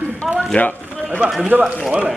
Pak. Ya, Ayo Pak, udah bisa Pak? Boleh.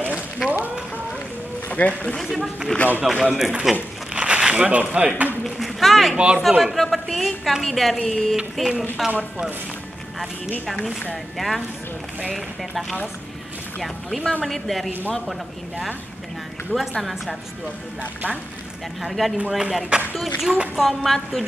Oke. kita ucapkan deh. Tuh, monitor. Hai. Hai, sobat properti, kami dari tim Powerful. Hari ini kami sedang survei Teta House yang 5 menit dari Mall Pondok Indah dengan luas tanah 128 dan harga dimulai dari 7,7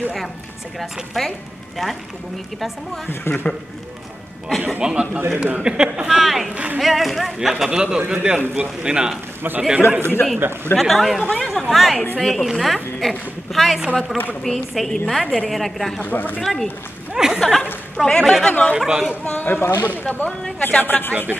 M. Segera survei dan hubungi kita semua. Banyak banget akhirnya. Hai, ayo. Ya, satu-satu gantian, Bu Nina. Mas, Latihan udah, udah bisa, udah, udah. Nggak tahu pokoknya sama. Hai, saya Ina. Eh, hai sobat properti, saya Ina dari era Graha Properti lagi. Bebas kan mau Ayo, Pak Ambur. nggak boleh, nggak caprak aja.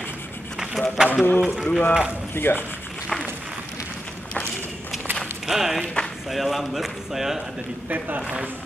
Satu, dua, tiga. Hai, saya Lambert, saya ada di Teta House.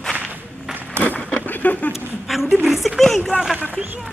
Pak Rudi berisik nih, gak angkat kakinya.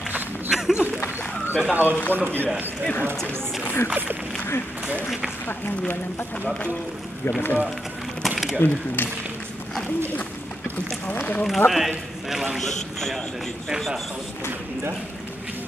Teta House Pondok Indah. Pak yang 264 harga Satu, dua, tiga. Hai, saya Lambert, saya ada di Teta House Pondok Indah.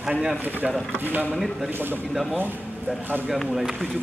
Hanya berjarak 5 menit dari Pondok Indah Mall dan harga mulai 7,7.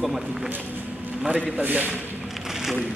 Mari kita lihat dulu.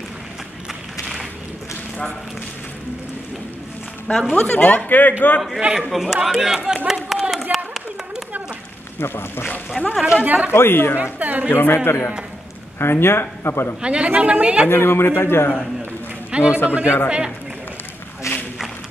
Bagus sudah. Oke, good. Oke, pembukaannya. Berjarak 5 menit nggak apa-apa. Nggak apa-apa. Emang harga jarak Oh iya, kilometer. kilometer ya. Hanya apa dong? Hanya 5 menit. Hanya lima menit aja. Hanya Nggak usah 5 menit berjarak. ya.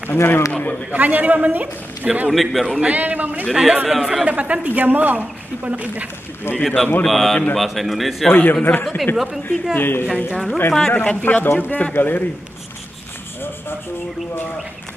Hanya lima menit. Hanya 5 menit, Biar unik, biar unik. Hanya lima menit, Jadi Anda ada bisa mendapatkan 3 mall di Pondok Indah. Ini Oh, kita bukan bahasa Indonesia. Oh iya benar. 1, Pim 2, Pim 3. Iya, iya, iya. Jangan jangan Eh, lupa dekat dong, juga. ke galeri. Ayo, satu, dua,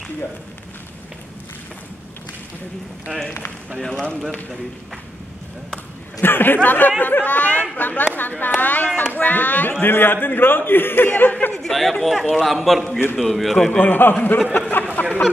tiga. Hai, saya Lambert dari Eh, pelan-pelan, santai, santai. Diliatin grogi. Iya, makanya Saya Koko Lambert gitu biar Koko ini. Lambert.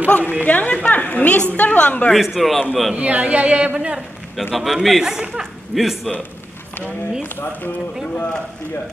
Oh, jangan Pak, Mr. Lambert. Mr. Lambert. Iya, iya, iya, iya, benar. Dan sampai Miss. Mister. Miss. Satu, dua, tiga.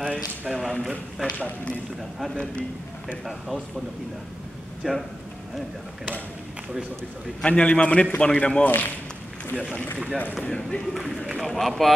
Hai, saya Lambert. Saya saat ini sedang ada di Teta House Pondok Indah. Eh. Sorry, sorry, sorry. Hanya lima menit ke Pondok Indah Mall. Ya, saja. Gak apa-apa,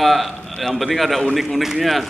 yang penting ada unik-uniknya.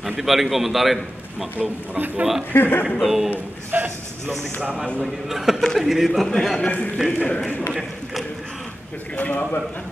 Nanti paling komentarin, maklum orang tua. Tuh. Belum dikeramat lagi, belum. Ini itu.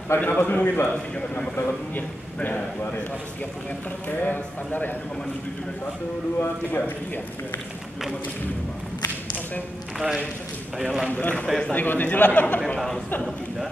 Tadi apa tuh mungkin Pak? Kenapa tahu? Iya. Nah, kemarin. 130 meter standar ya. Satu, dua, tiga. Hai, saya. Saya ini di Teta House Pondok Indah.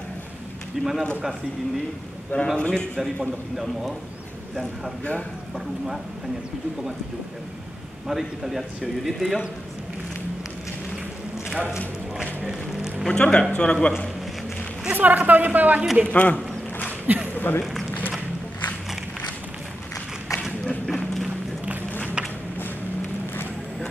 Di mana lokasi ini 5 menit dari Pondok Indah Mall dan harga per rumah hanya 7,7 M. Mari kita lihat show unit yuk. Bocor nggak suara gua? Kayak suara ketawanya Pak Wahyu deh. Ah.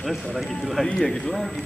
Eh, suara gitu lagi ya gitu lagi.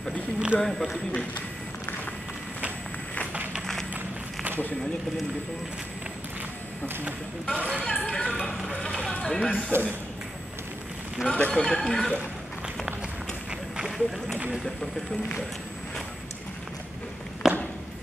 Tadi sih udah yang pas ini deh. Pusin aja kalian gitu. Oh, ini bisa nih. Dengan cek konsep bisa. Dengan cek konsep bisa.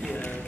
Show.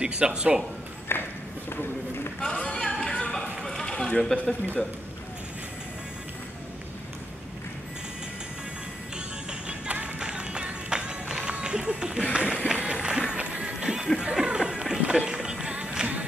Boleh lagi. Jangan tes tes bisa.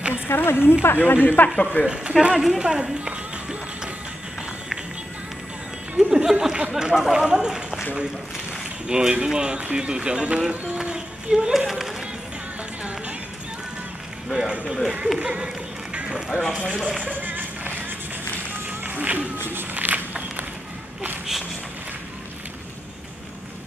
Nah, sekarang lagi ini Pak, Dia lagi Pak. TikTok ya. Sekarang lagi ini Pak lagi. Oh itu mah itu siapa tuh? Udah ya, harusnya udah ya. Ayo langsung aja Pak.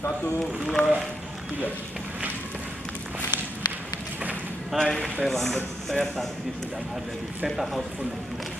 Satu, dua, tiga. Hai, saya Lambert. Saya saat ini sedang ada di Teta House Pondok Indah,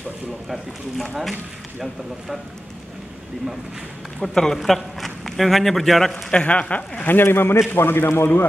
suatu lokasi perumahan yang terletak di Kok terletak yang hanya berjarak eh ha- ha- hanya lima menit ke Pondok Indah Mall 2.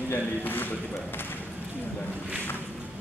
Ini jadi dulu berarti Pak.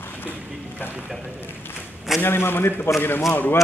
Nanti diikat-ikat aja. Hanya 5 menit ke Pondok Indah Mall. Dua.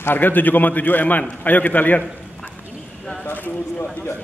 Harga 7,7 eman. Ayo kita lihat. Satu, dua, tiga.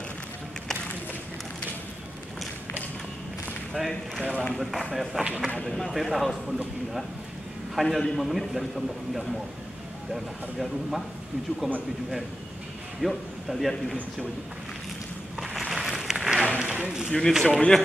Hai, saya Lambert. Saya saat ini ada di Theta House Pondok Indah. Hanya 5 menit dari Pondok Indah Mall. Dan harga rumah 7,7 M. Yuk, kita lihat unit show aja. Unit show-nya.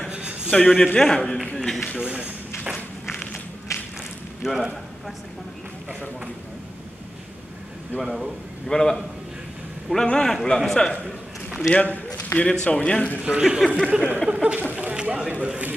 Se-unitnya. Unitnya unit show-nya. Gimana? Pondok Indah. Pasar mau gimana? Gimana, Bu? Gimana, Pak? Ulang lah, Ulang, bisa lihat unit show-nya, Unit show-nya.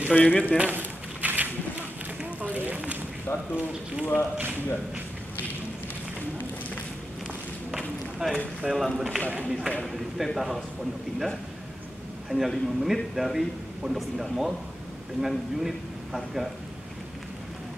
show unitnya. Satu, dua, tiga. Hai, saya Lambert saat ini saya ada di Theta House Pondok Indah. Hanya 5 menit dari Pondok Indah Mall dengan unit harga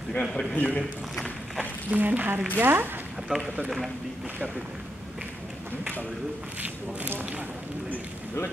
Dengan harga unit. Dengan harga atau atau dengan di dekat itu. Hmm, Kalau itu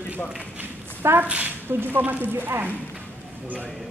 sih, Pak. start 7,7 M. mulai ya.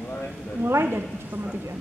Mulai dari Mulai dari 7,7 M.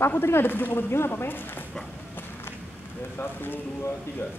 Pak, aku tadi nggak ada 7,7 nggak apa-apa ya? Ya, satu, dua, tiga.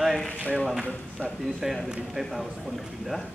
Hai, saya Lambert. Saat ini saya ada di Theta House Pondok Indah.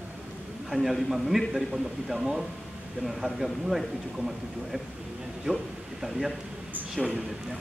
Hanya 5 menit dari Pondok Indah Mall dengan harga mulai 7,7 M. Yuk, kita lihat show unitnya.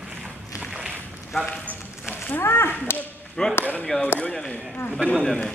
Ah, Good. Sekarang tinggal audionya nih. Kita aja nih.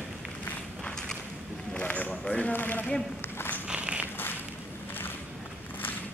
Bismillahirrahmanirrahim.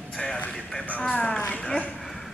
Saya ada di Theta Ah, oke.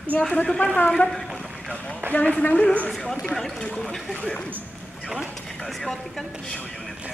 Tinggal penutupan Pak Lambert. Jangan senang dulu. Sporting kali pendukungnya. Sporting kan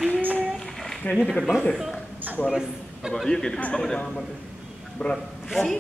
Iya. Kayaknya deket banget ya suaranya. Apa? Iya kayak deket banget ya. Berat. Si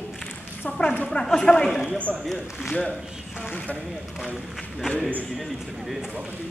sopran, sopran. Oh, salah ya. Iya Pak, dia dia ini kan ini kalau jadi dari sini di gede nggak apa sih.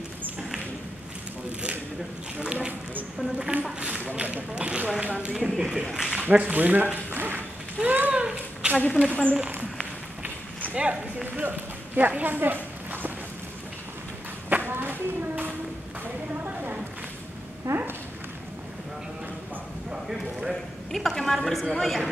Penutupan Pak. suara santunya di Next Bu Ina. Lagi penutupan dulu. Ya, di sini dulu. Ya, lihat deh. Hah? Ini pakai marmer semua ya?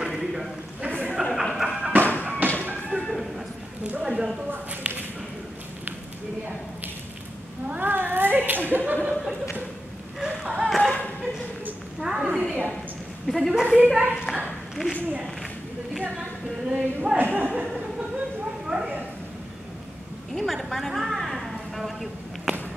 Hai. Hai. Di sini ya? Bisa juga sih, kan? Di sini ya? Bisa juga kan? Ya? Ini madep mana nih? Pak Wahyu.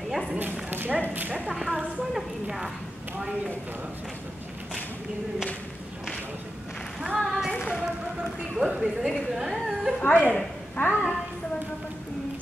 Saya sedang berada di Kota House Indah. Oh iya. Hai, sobat properti. Gue biasanya gitu. ah. Oh iya. Hai, sobat properti.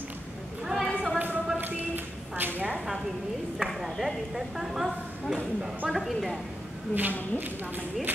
Hai, sobat properti. Saya saat ini sedang berada di Tenta House Pondok Indah. 5 menit. 5 menit.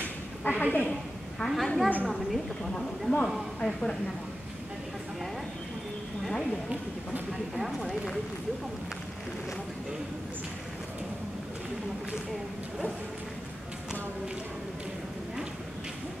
Eh, hanya ya? Hanya 5 menit ke Pondok Indah. Mall. Ayo, Mall. Harga, Mulai dari 7,7 harga mulai dari 7,7 M. Terus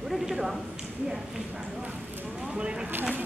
udah gitu doang? Iya, Boleh naik ke sana?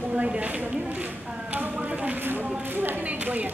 mulai dari ini nanti kalau mulai dari itu nanti naik go ya?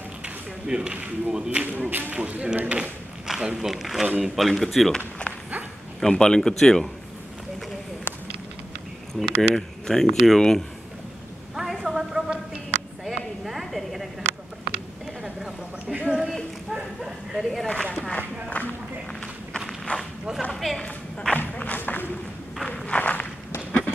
Iya, 7,7 itu posisi naik tuh. Tapi bang, yang paling kecil. Yang paling kecil. Oke, thank you. Hai sobat properti, saya Ina dari Era Geraha Properti. Eh, Era Geraha Properti dari dari Era Geraha. Usah pakai.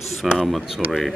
Selamat sore.